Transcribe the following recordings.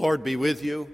The Lord be with you.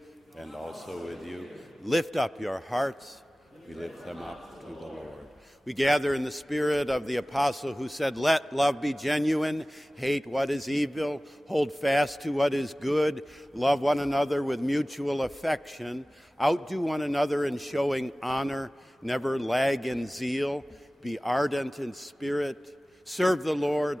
And also with you. Lift up your hearts. We lift them up to the Lord. We gather in the spirit of the apostle who said, Let love be genuine, hate what is evil, hold fast to what is good, love one another with mutual affection, outdo one another in showing honor, never lag in zeal, be ardent in spirit, serve the Lord,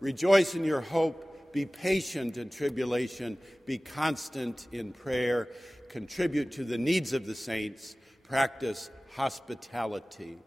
rejoice in your hope, be patient in tribulation, be constant in prayer, contribute to the needs of the saints, practice hospitality.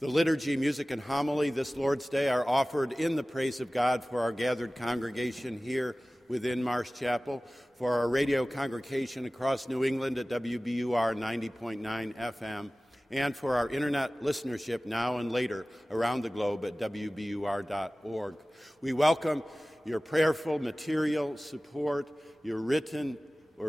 The liturgy, music, and homily this Lord's Day are offered in the praise of God for our gathered congregation here within Marsh Chapel, for our radio congregation across New England at WBUR 90.9 FM, and for our internet listenership now and later around the globe at WBUR.org. We welcome your prayerful material support, your written or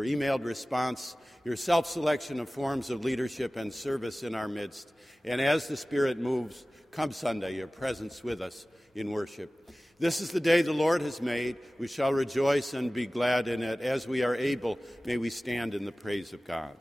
emailed response, your self selection of forms of leadership and service in our midst. And as the Spirit moves, come Sunday, your presence with us in worship. This is the day the Lord has made. We shall rejoice and be glad in it. As we are able, may we stand in the praise of God.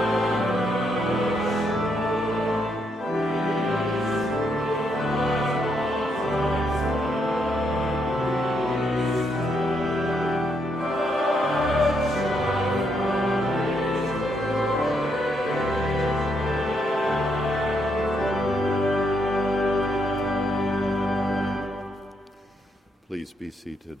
Please be seated.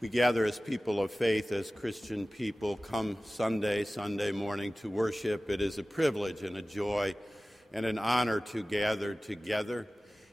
We gather as people of faith, as Christian people, come Sunday, Sunday morning to worship. It is a privilege and a joy and an honor to gather together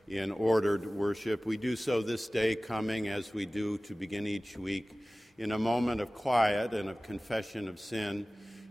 in ordered worship. We do so this day, coming as we do to begin each week in a moment of quiet and of confession of sin,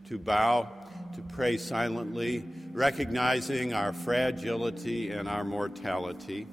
to bow, to pray silently, recognizing our fragility and our mortality.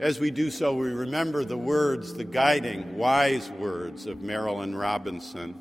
As we do so, we remember the words, the guiding, wise words of Marilynne Robinson.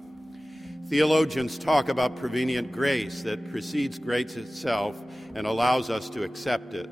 Theologians talk about prevenient grace that precedes grace itself and allows us to accept it.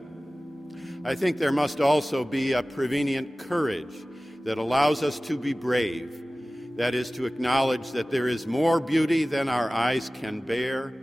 I think there must also be a prevenient courage that allows us to be brave, that is, to acknowledge that there is more beauty than our eyes can bear,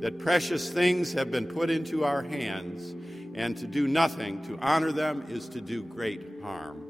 that precious things have been put into our hands, and to do nothing to honor them is to do great harm.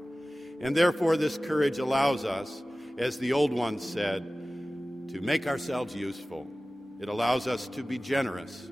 And therefore, this courage allows us, as the old ones said, to make ourselves useful. It allows us to be generous,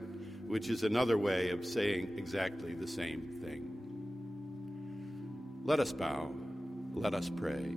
which is another way of saying exactly the same thing. Let us bow, let us pray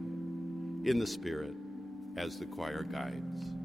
in the Spirit as the choir guides.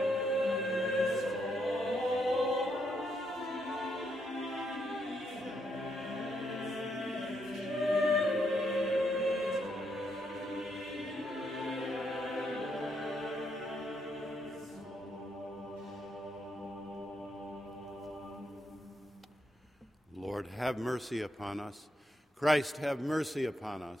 Lord, have mercy upon us. Christ, have mercy upon us.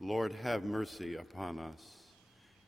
Lord, have mercy upon us.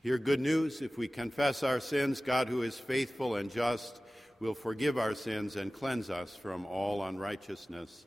Hear good news. If we confess our sins, God, who is faithful and just, will forgive our sins and cleanse us from all unrighteousness.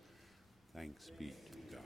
Thanks be to God.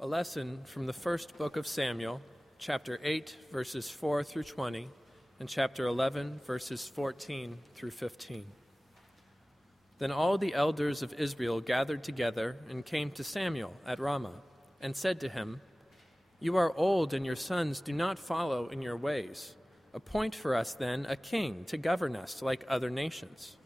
A lesson from the first book of Samuel, chapter 8, verses 4 through 20, and chapter 11, verses 14 through 15. Then all the elders of Israel gathered together and came to Samuel at Ramah and said to him, You are old, and your sons do not follow in your ways. Appoint for us then a king to govern us like other nations.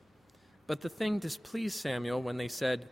But the thing displeased Samuel when they said,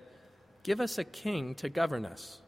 Give us a king to govern us.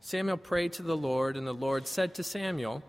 Samuel prayed to the Lord, and the Lord said to Samuel,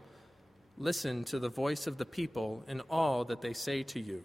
Listen to the voice of the people in all that they say to you,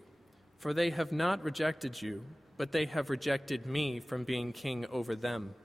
for they have not rejected you but they have rejected me from being king over them,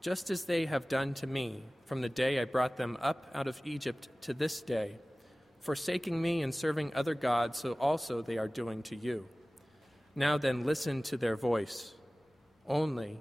just as they have done to me from the day I brought them up out of Egypt to this day. Forsaking me and serving other gods, so also they are doing to you. Now then, listen to their voice. Only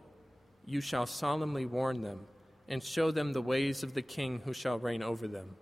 you shall solemnly warn them and show them the ways of the king who shall reign over them.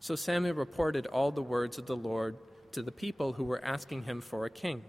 So Samuel reported all the words of the Lord to the people who were asking him for a king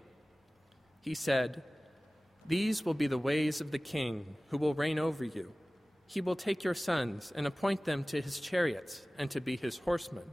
he said, These will be the ways of the king who will reign over you. He will take your sons and appoint them to his chariots and to be his horsemen,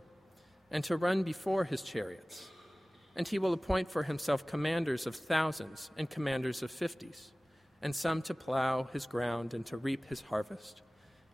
and to run before his chariots. And he will appoint for himself commanders of thousands and commanders of fifties, and some to plow his ground and to reap his harvest,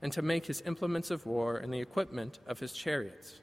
and to make his implements of war and the equipment of his chariots.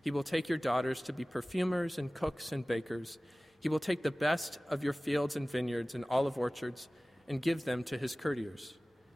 He will take your daughters to be perfumers and cooks and bakers he will take the best of your fields and vineyards and olive orchards and give them to his courtiers.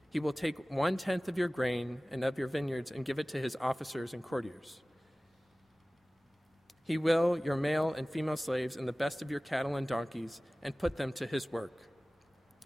He will take one tenth of your grain and of your vineyards and give it to his officers and courtiers. He will, your male and female slaves, and the best of your cattle and donkeys, and put them to his work.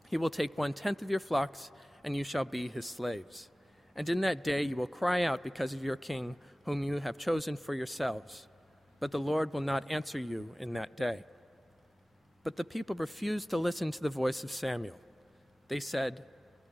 He will take one tenth of your flocks, and you shall be his slaves. And in that day you will cry out because of your king, whom you have chosen for yourselves. But the Lord will not answer you in that day. But the people refused to listen to the voice of Samuel. They said,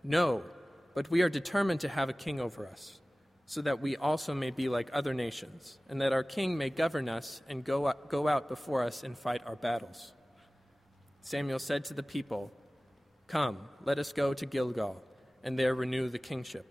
No, but we are determined to have a king over us so that we also may be like other nations, and that our king may govern us and go out, go out before us and fight our battles. Samuel said to the people, Come, let us go to Gilgal, and there renew the kingship.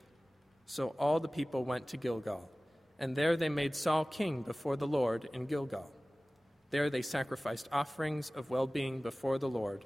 So all the people went to Gilgal, and there they made Saul king before the Lord in Gilgal. There they sacrificed offerings of well being before the Lord,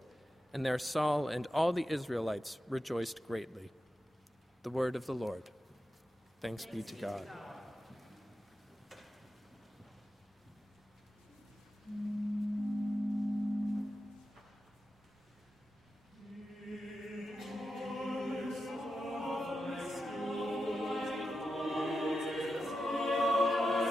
and there Saul and all the Israelites rejoiced greatly. The word of the Lord. Thanks be to God. A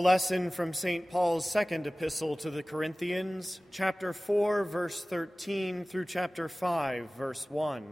lesson from St. Paul's second epistle to the Corinthians, chapter 4, verse 13 through chapter 5, verse 1.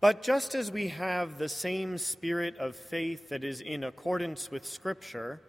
But just as we have the same spirit of faith that is in accordance with Scripture,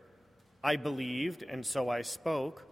I believed, and so I spoke,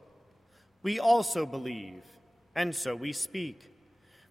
we also believe, and so we speak,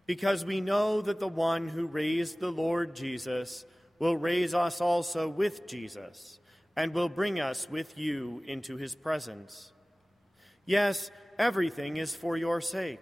because we know that the one who raised the Lord Jesus will raise us also with Jesus and will bring us with you into his presence. Yes, everything is for your sake,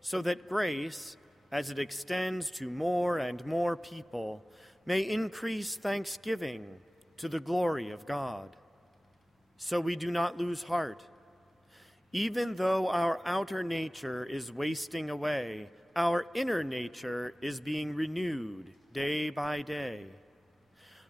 so that grace, as it extends to more and more people, may increase thanksgiving to the glory of God. So we do not lose heart. Even though our outer nature is wasting away, our inner nature is being renewed day by day.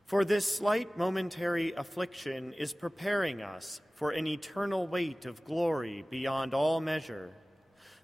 For this slight momentary affliction is preparing us for an eternal weight of glory beyond all measure,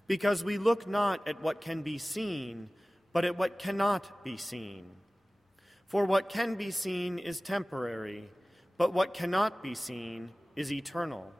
because we look not at what can be seen, but at what cannot be seen. For what can be seen is temporary, but what cannot be seen is eternal.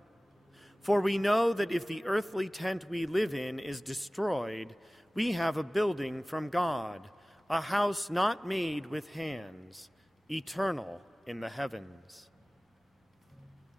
For we know that if the earthly tent we live in is destroyed, we have a building from God, a house not made with hands eternal in the heavens.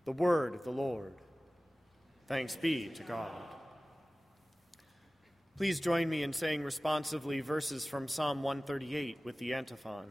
The word of the Lord. Thanks be to God. Please join me in saying responsively verses from Psalm 138 with the antiphon.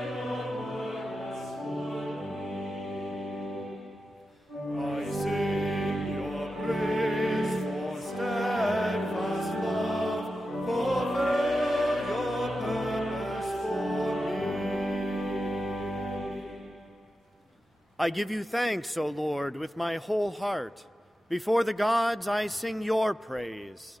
I give you thanks, O Lord, with my whole heart. Before the gods, I sing your praise.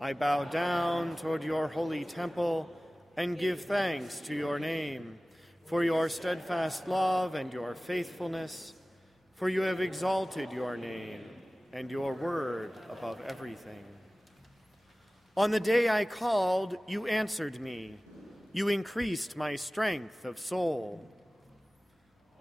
I bow down toward your holy temple and give thanks to your name for your steadfast love and your faithfulness, for you have exalted your name and your word above everything. On the day I called, you answered me. You increased my strength of soul.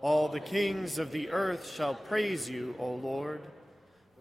All the kings of the earth shall praise you, O Lord.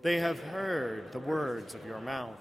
They have heard the words of your mouth.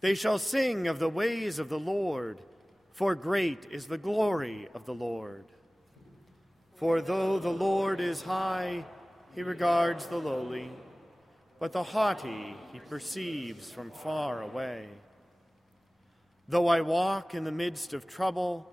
They shall sing of the ways of the Lord, for great is the glory of the Lord. For though the Lord is high, he regards the lowly, but the haughty he perceives from far away. Though I walk in the midst of trouble,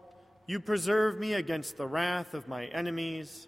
you preserve me against the wrath of my enemies.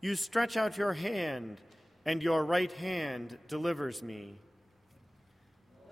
You stretch out your hand, and your right hand delivers me.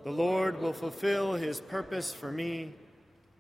The Lord will fulfill his purpose for me.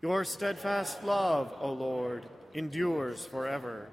Your steadfast love, O Lord, endures forever.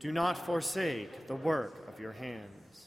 Do not forsake the work of your hands.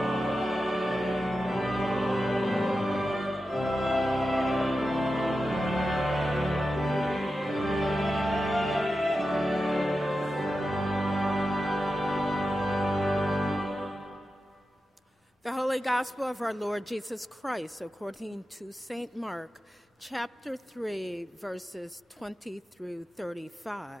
Holy Gospel of our Lord Jesus Christ, according to St. Mark, chapter 3, verses 20 through 35.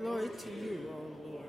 Glory to you, O Lord.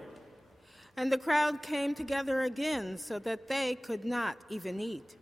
And the crowd came together again so that they could not even eat.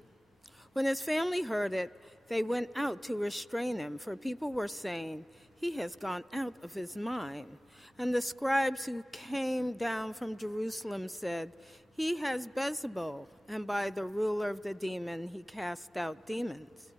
When his family heard it, they went out to restrain him, for people were saying, He has gone out of his mind. And the scribes who came down from Jerusalem said, he has Beelzebul, and by the ruler of the demon he cast out demons.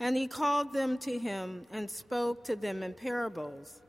And he called them to him and spoke to them in parables.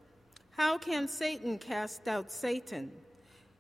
How can Satan cast out Satan?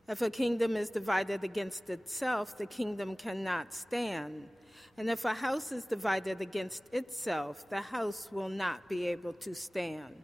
If a kingdom is divided against itself, the kingdom cannot stand. And if a house is divided against itself, the house will not be able to stand.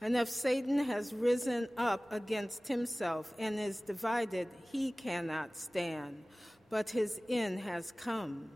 And if Satan has risen up against himself and is divided, he cannot stand, but his end has come.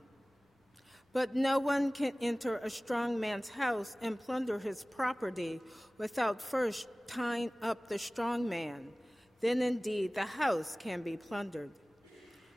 But no one can enter a strong man's house and plunder his property without first tying up the strong man. Then indeed the house can be plundered.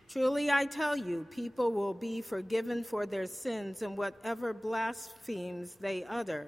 Truly I tell you, people will be forgiven for their sins and whatever blasphemies they utter.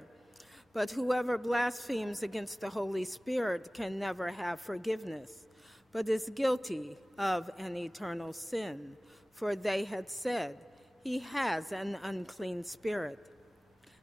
But whoever blasphemes against the Holy Spirit can never have forgiveness, but is guilty of an eternal sin. For they had said, He has an unclean spirit.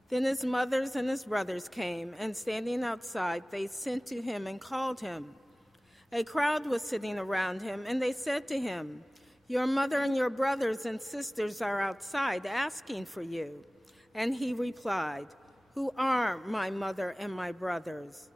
Then his mothers and his brothers came, and standing outside, they sent to him and called him. A crowd was sitting around him, and they said to him, Your mother and your brothers and sisters are outside asking for you. And he replied, who are my mother and my brothers.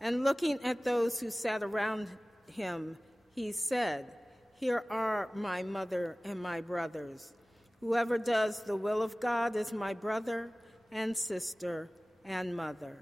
And looking at those who sat around him, he said, Here are my mother and my brothers. Whoever does the will of God is my brother and sister and mother.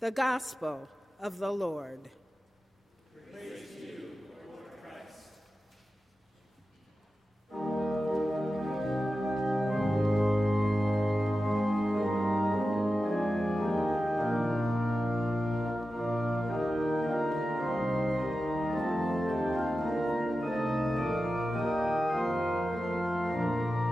The Gospel of the Lord. Praise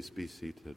Please be seated.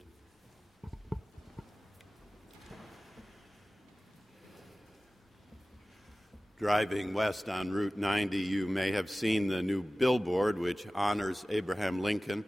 Driving west on Route 90, you may have seen the new billboard which honors Abraham Lincoln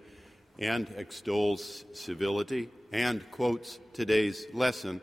and extols civility and quotes today's lesson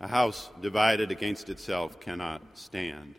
A house divided against itself cannot stand.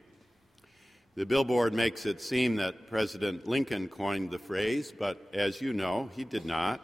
The billboard makes it seem that President Lincoln coined the phrase, but as you know, he did not.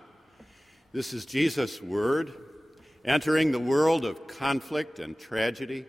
This is Jesus' word, entering the world of conflict and tragedy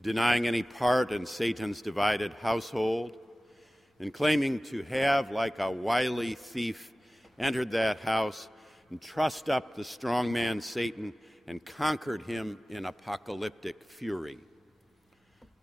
denying any part in Satan's divided household, and claiming to have, like a wily thief, entered that house and trussed up the strong man Satan and conquered him in apocalyptic fury.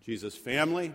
Jesus' family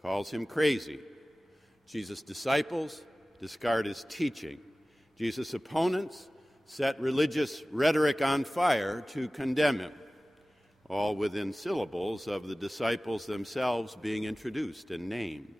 calls him crazy. Jesus' disciples discard his teaching. Jesus' opponents set religious rhetoric on fire to condemn him all within syllables of the disciples themselves being introduced and named.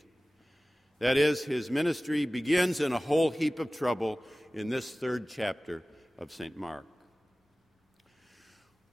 That is, his ministry begins in a whole heap of trouble in this third chapter of St. Mark.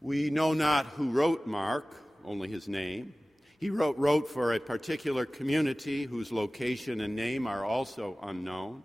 We know not who wrote Mark, only his name. He wrote, wrote for a particular community whose location and name are also unknown.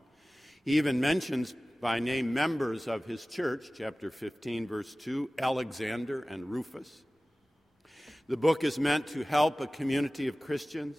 He even mentions by name members of his church, chapter 15, verse 2, Alexander and Rufus. The book is meant to help a community of Christians.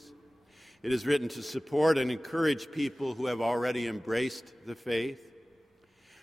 It is written to support and encourage people who have already embraced the faith.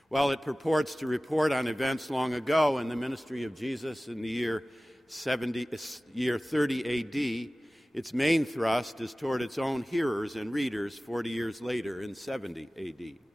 While it purports to report on events long ago in the ministry of Jesus in the year 70, year 30 AD, its main thrust is toward its own hearers and readers 40 years later in 70 AD.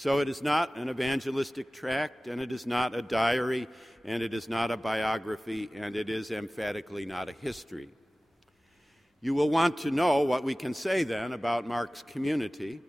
So it is not an evangelistic tract, and it is not a diary, and it is not a biography, and it is emphatically not a history. You will want to know what we can say then about Mark's community.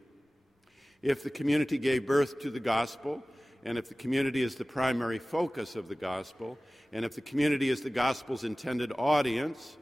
If the community gave birth to the gospel, and if the community is the primary focus of the gospel, and if the community is the gospel's intended audience,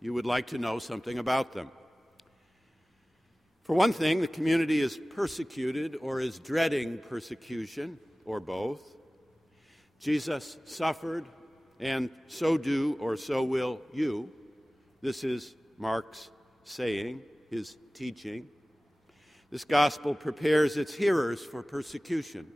you would like to know something about them. For one thing, the community is persecuted or is dreading persecution, or both. Jesus suffered, and so do or so will you. This is Mark's saying, his teaching. This gospel prepares its hearers for persecution.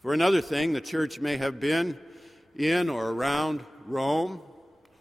For another thing, the church may have been in or around Rome,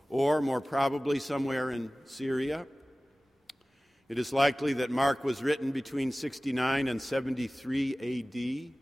or more probably somewhere in Syria. It is likely that Mark was written between 69 and 73 AD.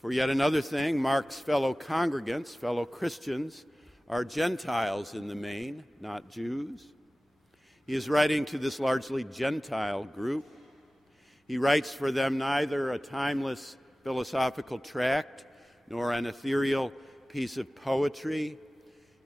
For yet another thing, Mark's fellow congregants, fellow Christians, are Gentiles in the main, not Jews. He is writing to this largely Gentile group. He writes for them neither a timeless philosophical tract nor an ethereal piece of poetry.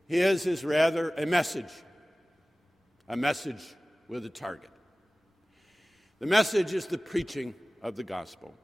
His is rather a message, a message with a target. The message is the preaching of the gospel.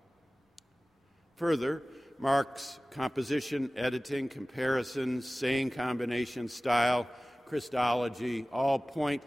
Further, Mark's composition, editing, comparisons, saying combination, style, Christology all point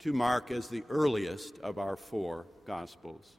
to Mark as the earliest of our four gospels.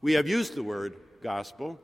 We have used the word gospel.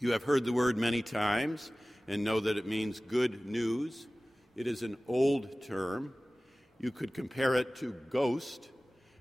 You have heard the word many times and know that it means good news. It is an old term. You could compare it to ghost.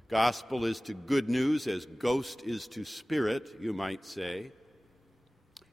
Gospel is to good news as ghost is to spirit, you might say.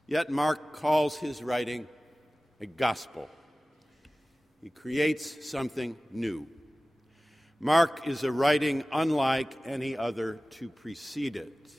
Yet Mark calls his writing a gospel. He creates something new. Mark is a writing unlike any other to precede it.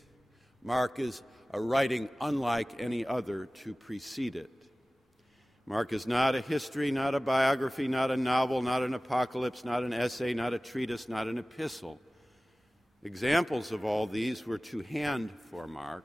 Mark is a writing unlike any other to precede it. Mark is not a history, not a biography, not a novel, not an apocalypse, not an essay, not a treatise, not an epistle. Examples of all these were to hand for Mark.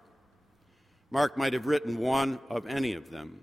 Mark might have written one of any of them.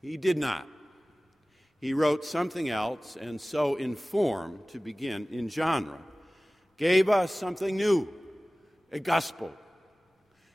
He did not. He wrote something else, and so in form, to begin in genre, gave us something new, a gospel.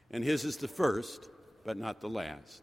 And his is the first, but not the last.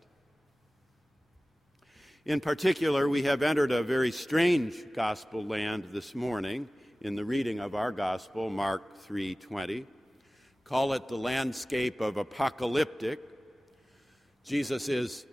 In particular, we have entered a very strange gospel land this morning in the reading of our gospel, Mark 3:20. Call it the landscape of apocalyptic, Jesus is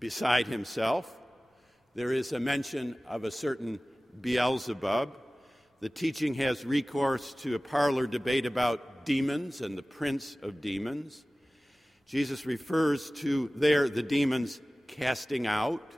beside himself. There is a mention of a certain Beelzebub. The teaching has recourse to a parlor debate about demons and the prince of demons. Jesus refers to there the demons casting out.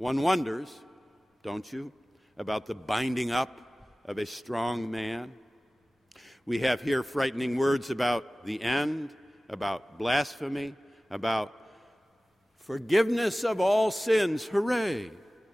One wonders, don't you, about the binding up of a strong man. We have here frightening words about the end, about blasphemy, about forgiveness of all sins, hooray,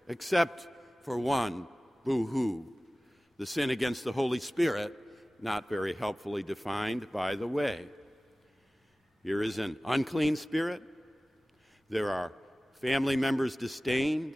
except for one, boo hoo, the sin against the Holy Spirit, not very helpfully defined, by the way. Here is an unclean spirit. There are family members disdained.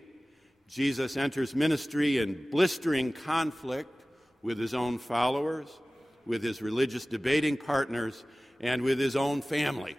Jesus enters ministry in blistering conflict with his own followers, with his religious debating partners, and with his own family.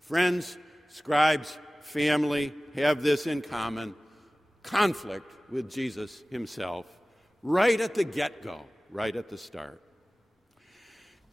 Friends, scribes, family have this in common conflict with Jesus himself right at the get go, right at the start.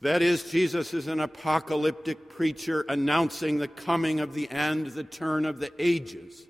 That is, Jesus is an apocalyptic preacher announcing the coming of the end, the turn of the ages.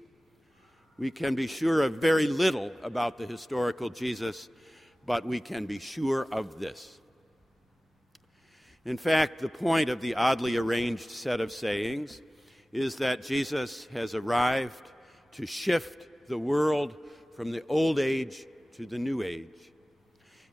We can be sure of very little about the historical Jesus, but we can be sure of this. In fact, the point of the oddly arranged set of sayings is that Jesus has arrived to shift the world from the old age to the new age.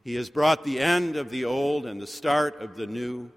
He has brought the end of the old and the start of the new.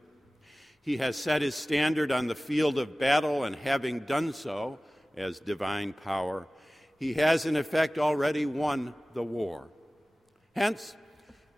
He has set his standard on the field of battle, and having done so as divine power, he has in effect already won the war. Hence,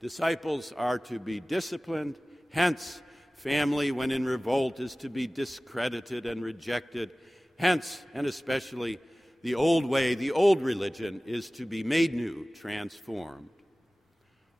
disciples are to be disciplined. Hence, family, when in revolt, is to be discredited and rejected. Hence, and especially, the old way, the old religion, is to be made new, transformed.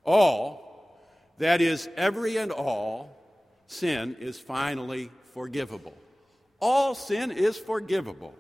All, that is, every and all, sin is finally forgivable. All sin is forgivable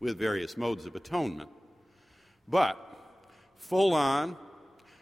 with various modes of atonement. But full on,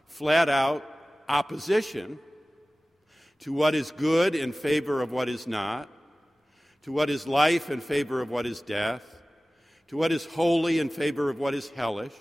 flat out opposition to what is good in favor of what is not, to what is life in favor of what is death, to what is holy in favor of what is hellish,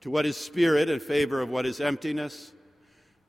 to what is spirit in favor of what is emptiness,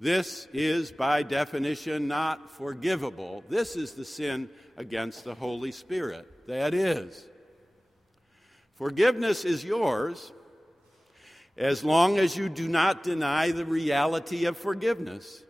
this is, by definition, not forgivable. This is the sin against the Holy Spirit. That is. Forgiveness is yours as long as you do not deny the reality of forgiveness.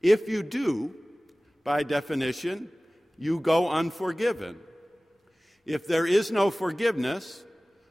If you do, by definition, you go unforgiven. If there is no forgiveness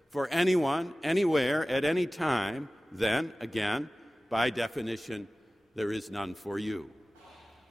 for anyone, anywhere, at any time, then, again, by definition, there is none for you.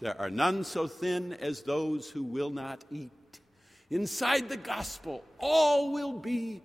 There are none so thin as those who will not eat. Inside the gospel, all will be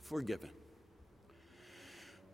forgiven.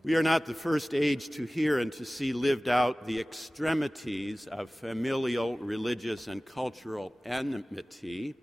We are not the first age to hear and to see lived out the extremities of familial, religious, and cultural enmity.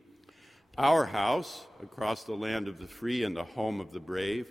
Our house, across the land of the free and the home of the brave,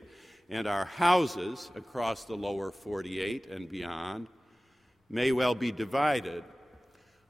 and our houses across the lower 48 and beyond may well be divided,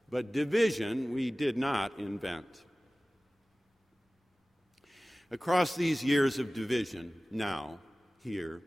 but division we did not invent. Across these years of division, now, here,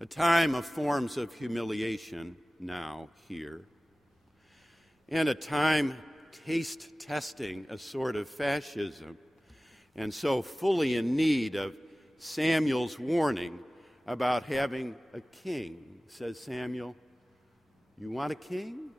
a time of forms of humiliation, now, here, and a time taste testing a sort of fascism, and so fully in need of Samuel's warning about having a king. Says Samuel, You want a king?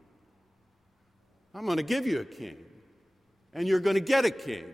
I'm going to give you a king. And you're going to get a king.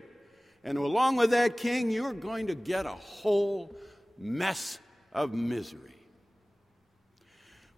And along with that king, you're going to get a whole mess of misery.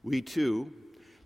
We too,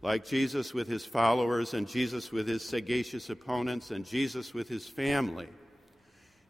like Jesus with his followers, and Jesus with his sagacious opponents, and Jesus with his family,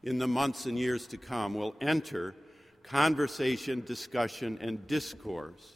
in the months and years to come, will enter conversation, discussion, and discourse.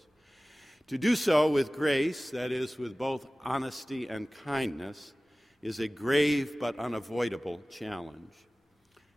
To do so with grace, that is, with both honesty and kindness, is a grave but unavoidable challenge.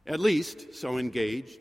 At least, so engaged,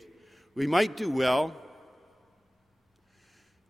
we might do well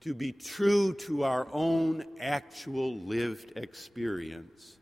to be true to our own actual lived experience.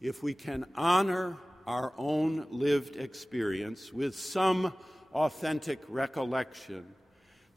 If we can honor our own lived experience with some authentic recollection,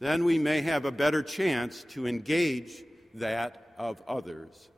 then we may have a better chance to engage that of others.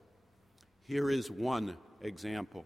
Here is one example.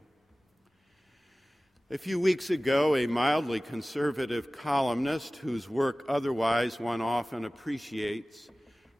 A few weeks ago, a mildly conservative columnist whose work otherwise one often appreciates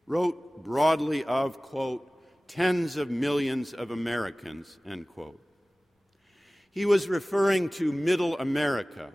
wrote broadly of, quote, tens of millions of Americans, end quote. He was referring to middle America,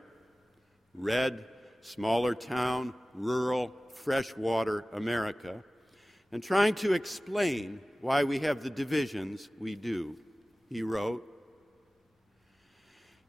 red, smaller town, rural, freshwater America, and trying to explain why we have the divisions we do. He wrote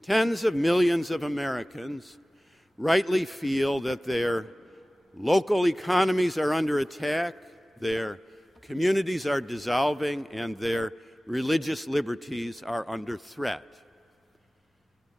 Tens of millions of Americans rightly feel that their local economies are under attack, their communities are dissolving, and their religious liberties are under threat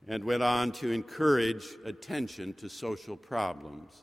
and went on to encourage attention to social problems.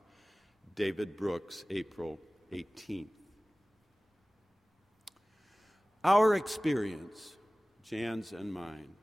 David Brooks, April 18th. Our experience, Jan's and mine,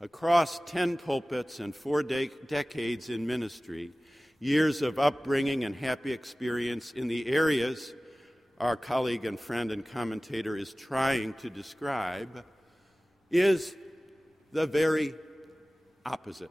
across 10 pulpits and four de- decades in ministry, years of upbringing and happy experience in the areas our colleague and friend and commentator is trying to describe, is the very opposite.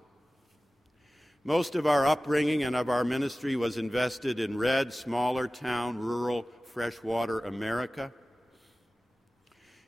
Most of our upbringing and of our ministry was invested in red, smaller town, rural, freshwater America.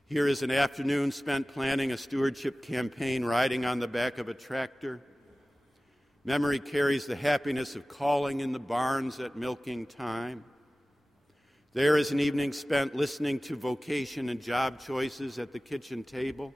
Here is an afternoon spent planning a stewardship campaign riding on the back of a tractor. Memory carries the happiness of calling in the barns at milking time. There is an evening spent listening to vocation and job choices at the kitchen table.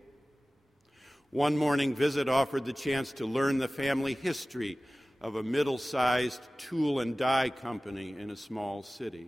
One morning visit offered the chance to learn the family history of a middle sized tool and die company in a small city.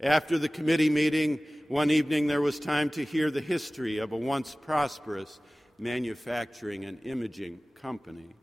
After the committee meeting, one evening there was time to hear the history of a once prosperous manufacturing and imaging company.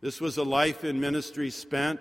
This was a life in ministry spent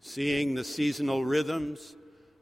seeing the seasonal rhythms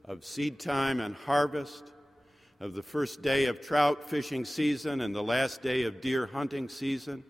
of seed time and harvest of the first day of trout fishing season and the last day of deer hunting season.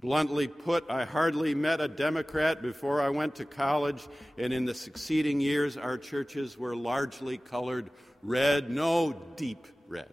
Bluntly put, I hardly met a Democrat before I went to college, and in the succeeding years, our churches were largely colored red, no deep red.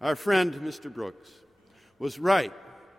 Our friend, Mr. Brooks, was right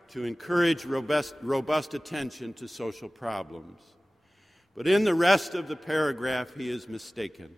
to encourage robust, robust attention to social problems. But in the rest of the paragraph, he is mistaken.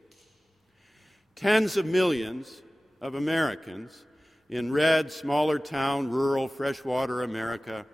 Tens of millions of Americans in red, smaller town, rural, freshwater America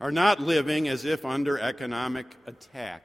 are not living as if under economic attack.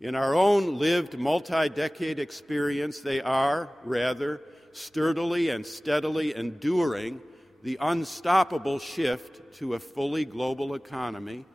In our own lived multi decade experience, they are, rather, sturdily and steadily enduring the unstoppable shift to a fully global economy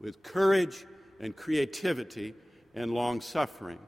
with courage and creativity and long suffering.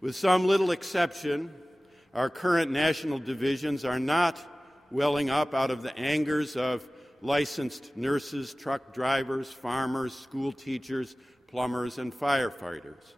With some little exception, our current national divisions are not welling up out of the angers of licensed nurses, truck drivers, farmers, school teachers, plumbers, and firefighters.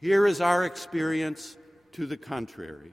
Here is our experience to the contrary.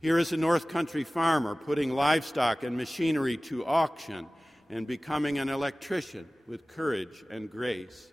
Here is a North Country farmer putting livestock and machinery to auction and becoming an electrician with courage and grace.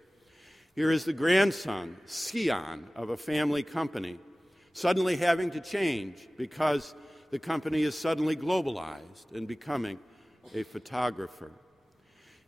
Here is the grandson, scion, of a family company, suddenly having to change because the company is suddenly globalized and becoming a photographer.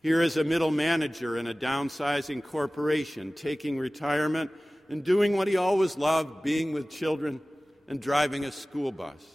Here is a middle manager in a downsizing corporation taking retirement and doing what he always loved being with children and driving a school bus.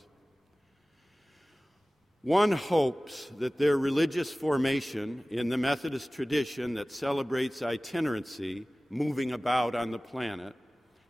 One hopes that their religious formation in the Methodist tradition that celebrates itinerancy moving about on the planet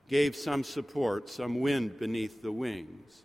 gave some support, some wind beneath the wings.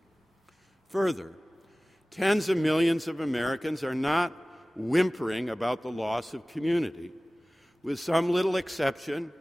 Further, tens of millions of Americans are not whimpering about the loss of community. With some little exception,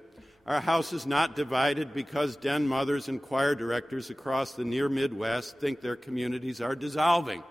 our house is not divided because den mothers and choir directors across the near Midwest think their communities are dissolving.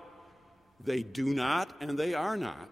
They do not, and they are not.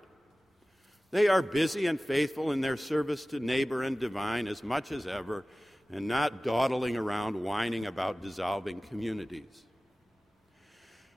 They are busy and faithful in their service to neighbor and divine as much as ever, and not dawdling around whining about dissolving communities.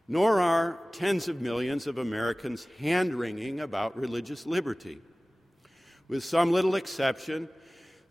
nor are tens of millions of Americans hand wringing about religious liberty. With some little exception,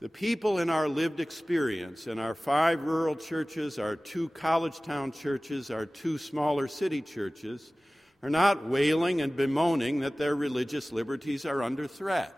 the people in our lived experience in our five rural churches, our two college town churches, our two smaller city churches are not wailing and bemoaning that their religious liberties are under threat.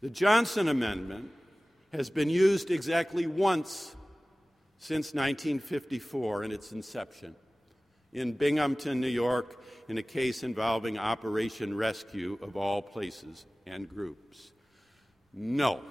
The Johnson Amendment has been used exactly once since 1954 in its inception in Binghamton, New York, in a case involving Operation Rescue of all places and groups. No.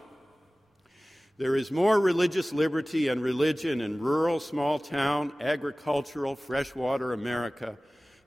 There is more religious liberty and religion in rural, small town, agricultural, freshwater America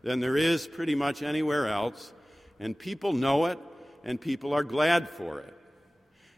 than there is pretty much anywhere else, and people know it, and people are glad for it.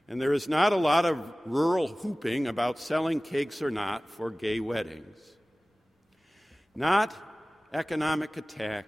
And there is not a lot of rural whooping about selling cakes or not for gay weddings. Not economic attack,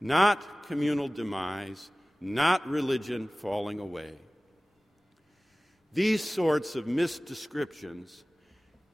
not communal demise, not religion falling away. These sorts of misdescriptions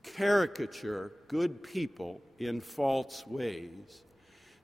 caricature good people in false ways.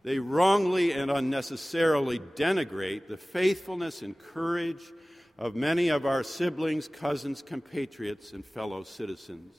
They wrongly and unnecessarily denigrate the faithfulness and courage of many of our siblings, cousins, compatriots, and fellow citizens.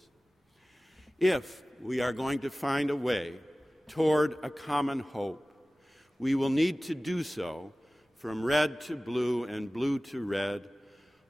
If we are going to find a way toward a common hope, we will need to do so from red to blue and blue to red,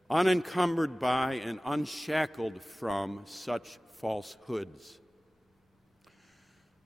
unencumbered by and unshackled from such falsehoods.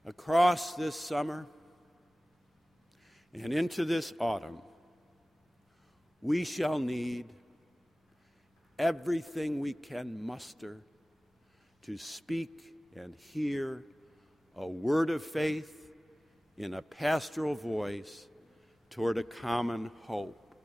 Across this summer and into this autumn, we shall need everything we can muster to speak and hear a word of faith in a pastoral voice toward a common hope.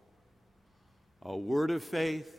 A word of faith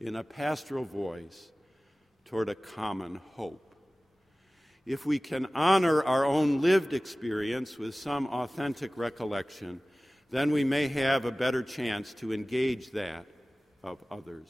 in a pastoral voice toward a common hope. If we can honor our own lived experience with some authentic recollection, then we may have a better chance to engage that of others.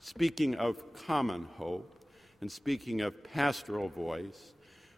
Speaking of common hope and speaking of pastoral voice,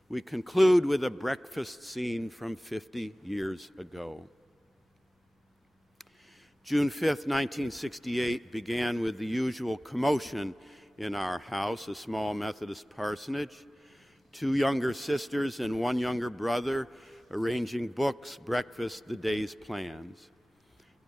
we conclude with a breakfast scene from 50 years ago. June 5, 1968, began with the usual commotion in our house, a small Methodist parsonage. Two younger sisters and one younger brother arranging books, breakfast, the day's plans.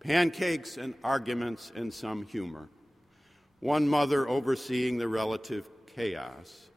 Pancakes and arguments and some humor. One mother overseeing the relative chaos.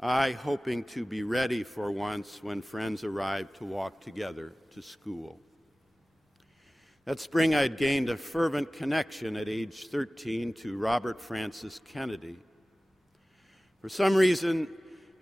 I hoping to be ready for once when friends arrived to walk together to school. That spring, I had gained a fervent connection at age 13 to Robert Francis Kennedy. For some reason,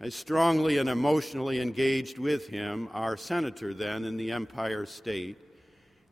I strongly and emotionally engaged with him, our senator then in the Empire State,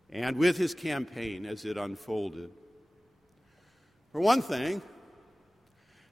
and with his campaign as it unfolded. For one thing,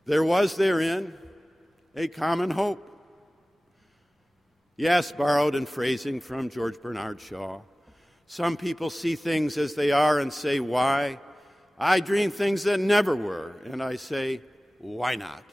there was therein a common hope. Yes, borrowed in phrasing from George Bernard Shaw. Some people see things as they are and say, Why? I dream things that never were, and I say, Why not?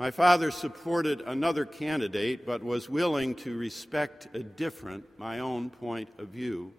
My father supported another candidate, but was willing to respect a different, my own point of view.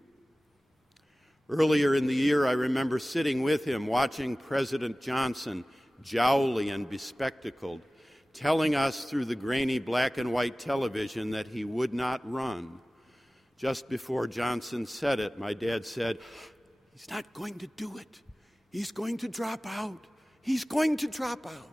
Earlier in the year, I remember sitting with him watching President Johnson jowly and bespectacled, telling us through the grainy black and white television that he would not run. Just before Johnson said it, my dad said, He's not going to do it. He's going to drop out. He's going to drop out.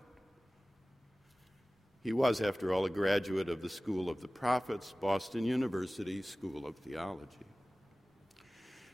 He was, after all, a graduate of the School of the Prophets, Boston University School of Theology.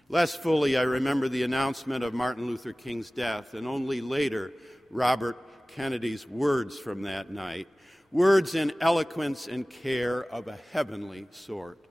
Less fully, I remember the announcement of Martin Luther King's death, and only later Robert Kennedy's words from that night words in eloquence and care of a heavenly sort.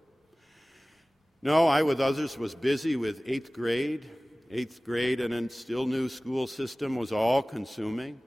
No, I, with others, was busy with eighth grade. Eighth grade and a still new school system was all consuming.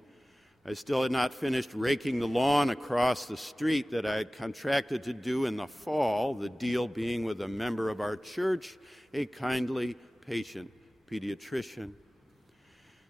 I still had not finished raking the lawn across the street that I had contracted to do in the fall, the deal being with a member of our church, a kindly, patient pediatrician.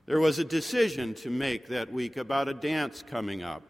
There was a decision to make that week about a dance coming up.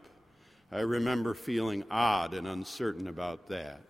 I remember feeling odd and uncertain about that.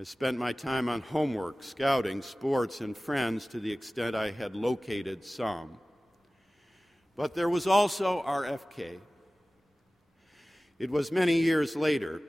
I spent my time on homework, scouting, sports, and friends to the extent I had located some. But there was also RFK. It was many years later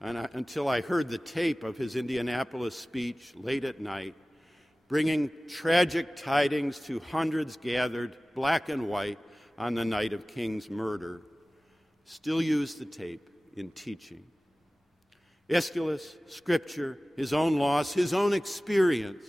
I, until I heard the tape of his Indianapolis speech late at night, bringing tragic tidings to hundreds gathered, black and white, on the night of King's murder. Still use the tape in teaching. Aeschylus, Scripture, his own loss, his own experience,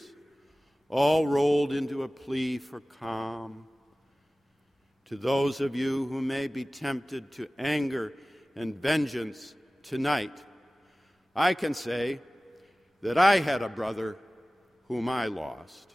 all rolled into a plea for calm. To those of you who may be tempted to anger and vengeance tonight, I can say that I had a brother whom I lost.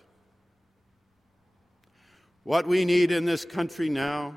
What we need in this country now,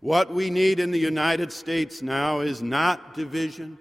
what we need in the United States now is not division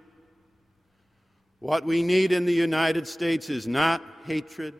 what we need in the United States is not hatred.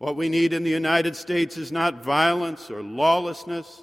What we need in the United States is not violence or lawlessness,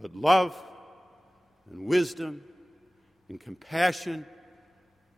but love and wisdom and compassion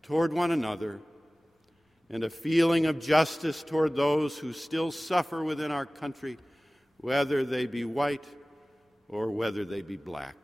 toward one another and a feeling of justice toward those who still suffer within our country, whether they be white or whether they be black.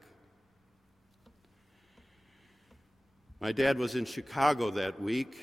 My dad was in Chicago that week,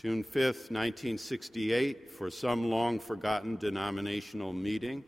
June 5, 1968, for some long forgotten denominational meeting.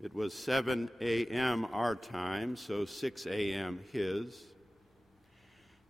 It was 7 a.m. our time, so 6 a.m. his.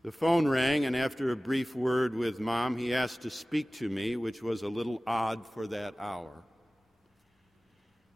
The phone rang, and after a brief word with Mom, he asked to speak to me, which was a little odd for that hour.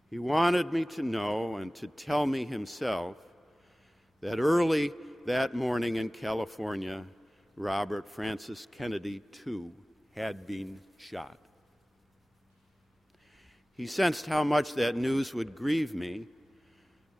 He wanted me to know and to tell me himself that early that morning in California, Robert Francis Kennedy, too, had been shot. He sensed how much that news would grieve me,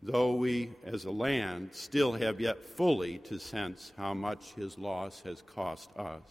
though we, as a land, still have yet fully to sense how much his loss has cost us.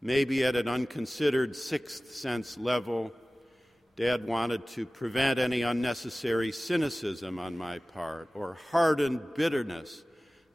Maybe at an unconsidered sixth sense level, Dad wanted to prevent any unnecessary cynicism on my part or hardened bitterness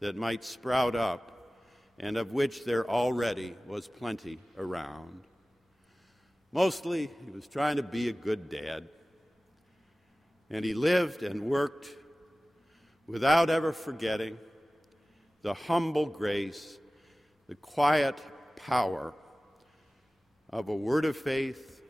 that might sprout up, and of which there already was plenty around. Mostly, he was trying to be a good dad. And he lived and worked without ever forgetting the humble grace, the quiet power of a word of faith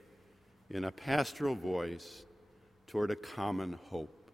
in a pastoral voice toward a common hope.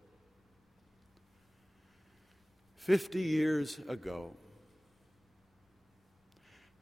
Fifty years ago,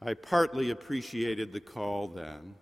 I partly appreciated the call then.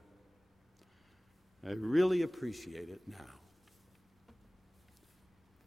I really appreciate it now,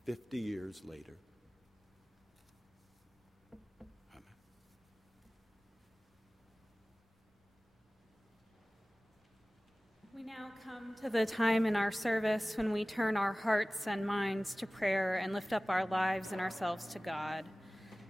50 years later. We now come to the time in our service when we turn our hearts and minds to prayer and lift up our lives and ourselves to God.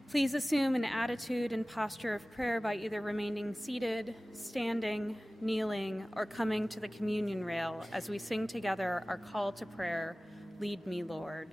Please assume an attitude and posture of prayer by either remaining seated, standing, kneeling, or coming to the communion rail as we sing together our call to prayer Lead me, Lord.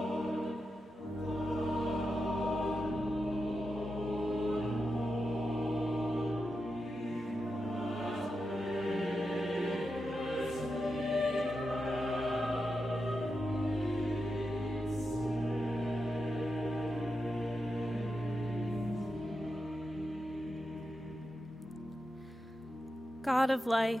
God of life,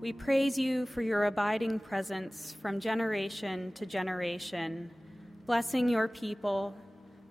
we praise you for your abiding presence from generation to generation, blessing your people,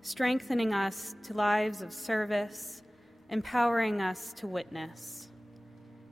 strengthening us to lives of service, empowering us to witness.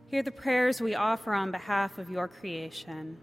Hear the prayers we offer on behalf of your creation.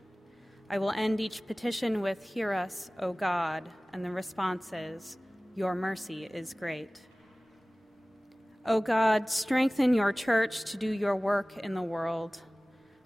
I will end each petition with, Hear us, O God, and the response is, Your mercy is great. O God, strengthen your church to do your work in the world.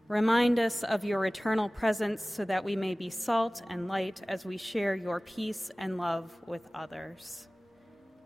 Remind us of your eternal presence so that we may be salt and light as we share your peace and love with others.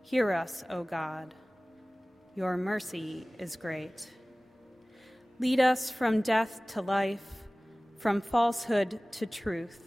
Hear us, O God. Your mercy is great. Lead us from death to life, from falsehood to truth.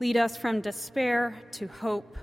Lead us from despair to hope,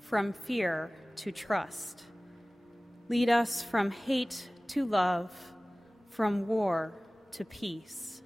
from fear to trust. Lead us from hate to love, from war to peace.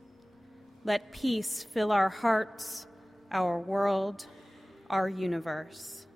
Let peace fill our hearts, our world, our universe.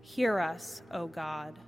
Hear us, O God.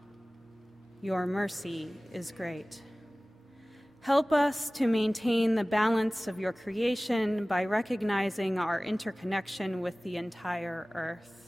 Your mercy is great. Help us to maintain the balance of your creation by recognizing our interconnection with the entire earth.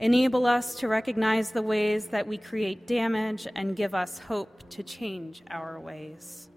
Enable us to recognize the ways that we create damage and give us hope to change our ways.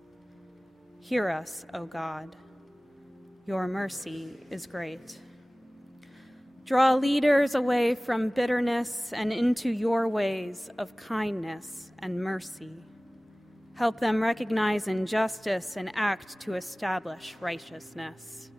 Hear us, O God. Your mercy is great. Draw leaders away from bitterness and into your ways of kindness and mercy. Help them recognize injustice and act to establish righteousness.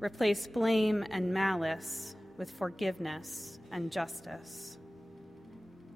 Replace blame and malice with forgiveness and justice.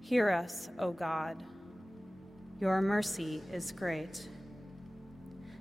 Hear us, O God. Your mercy is great.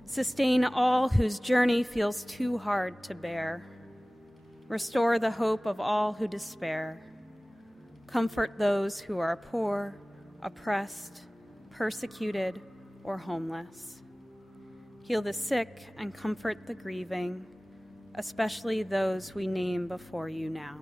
Sustain all whose journey feels too hard to bear. Restore the hope of all who despair. Comfort those who are poor, oppressed, persecuted, or homeless. Heal the sick and comfort the grieving, especially those we name before you now.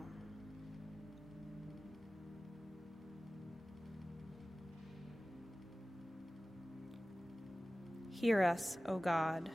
Hear us, O God.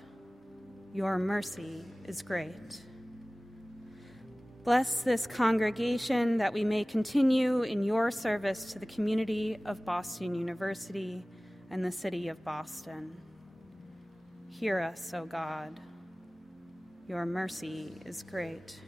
Your mercy is great. Bless this congregation that we may continue in your service to the community of Boston University and the city of Boston. Hear us, O God. Your mercy is great.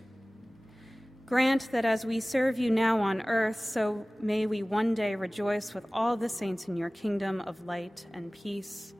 Grant that as we serve you now on earth, so may we one day rejoice with all the saints in your kingdom of light and peace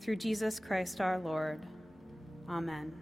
through Jesus Christ our Lord. Amen.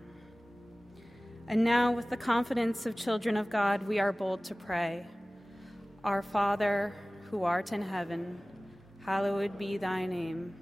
And now, with the confidence of children of God, we are bold to pray Our Father, who art in heaven, hallowed be thy name.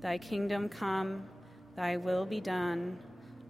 Thy kingdom come, thy will be done,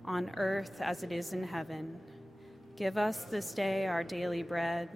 on earth as it is in heaven. Give us this day our daily bread,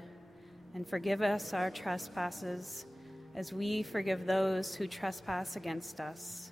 and forgive us our trespasses, as we forgive those who trespass against us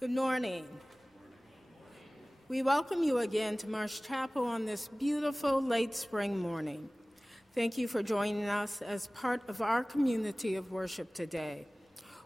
Good morning. We welcome you again to Marsh Chapel on this beautiful late spring morning. Thank you for joining us as part of our community of worship today.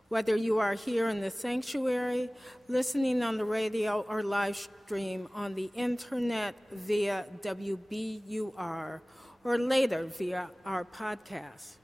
Whether you are here in the sanctuary, listening on the radio, or live stream on the internet via WBUR, or later via our podcast.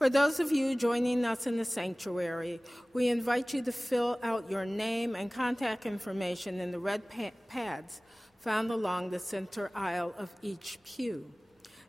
For those of you joining us in the sanctuary, we invite you to fill out your name and contact information in the red pa- pads found along the center aisle of each pew.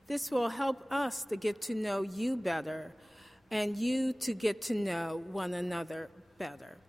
This will help us to get to know you better and you to get to know one another better.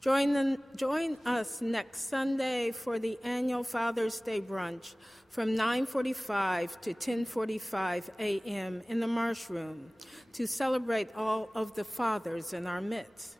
Join, the, join us next Sunday for the annual Father's Day brunch from 9:45 to 10:45 a.m. in the Marsh Room to celebrate all of the fathers in our midst.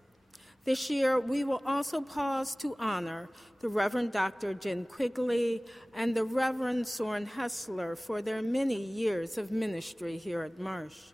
This year, we will also pause to honor the Reverend Dr. Jen Quigley and the Reverend Soren Hessler for their many years of ministry here at Marsh.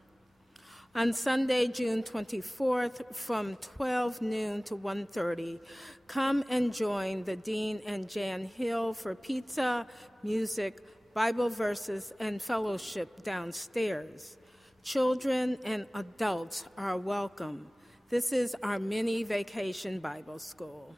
On Sunday, June 24th, from 12 noon to 1:30, come and join the Dean and Jan Hill for pizza, music, Bible verses, and fellowship downstairs. Children and adults are welcome. This is our mini vacation Bible school.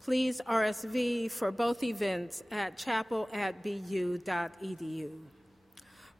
Please RSV for both events at chapel at bu.edu.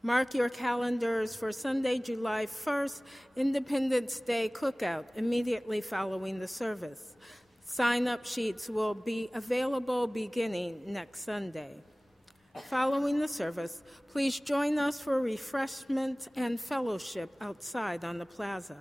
Mark your calendars for Sunday, July 1st, Independence Day cookout immediately following the service. Sign up sheets will be available beginning next Sunday. Following the service, please join us for refreshment and fellowship outside on the plaza.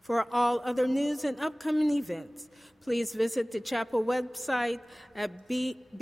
For all other news and upcoming events, please visit the chapel website at bu.edu/chapel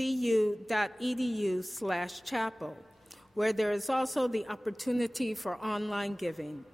where there is also the opportunity for online giving.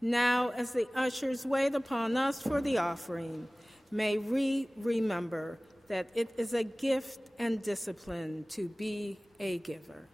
Now, as the ushers wait upon us for the offering, may we remember that it is a gift and discipline to be a giver.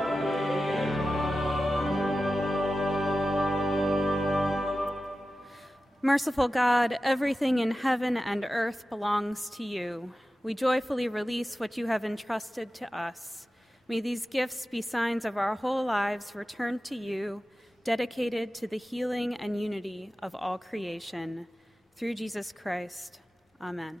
Merciful God, everything in heaven and earth belongs to you. We joyfully release what you have entrusted to us. May these gifts be signs of our whole lives returned to you, dedicated to the healing and unity of all creation. Through Jesus Christ. Amen.